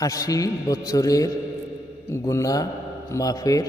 আশি বছরের গুণা মাফের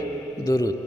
দরুদ।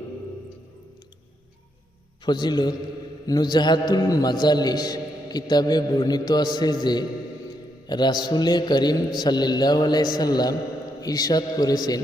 ফজিলত, নুজাহাতুল মাজালিস কিতাবে বর্ণিত আছে যে, রাসুলে করিম সাল্লাহ সাল্লাম ইরশাদ করেছেন,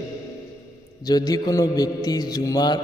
যদি কোনো ব্যক্তি জুমার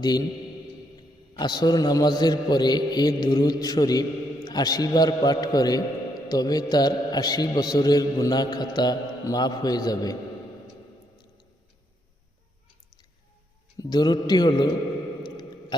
দিন আসর নামাজের পরে এ দুরুদ শরীফ আশিবার পাঠ করে তবে তার আশি বছরের গুণা খাতা মাফ হয়ে যাবে। দরুদটি হল,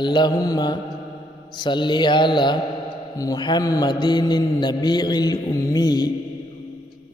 আল্লাহুম্মা সাল্লি আলা মুহাম্মাদিন নবীল উম্মি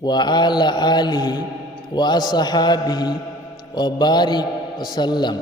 ওয়া আলা আলিহি ওয়া সাহাবিহি ওয়া বারিক ওসাল্লাম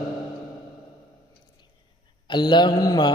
আল্লাহুম্মা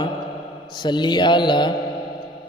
সাল্লি আলা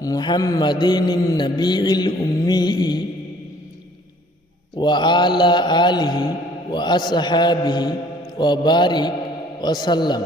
মুহাম্মাদিন নবীল উম্মি ওয়া আলা আলিহি ওয়া আসহাবিহি ওয়া বারিক ওসাল্লাম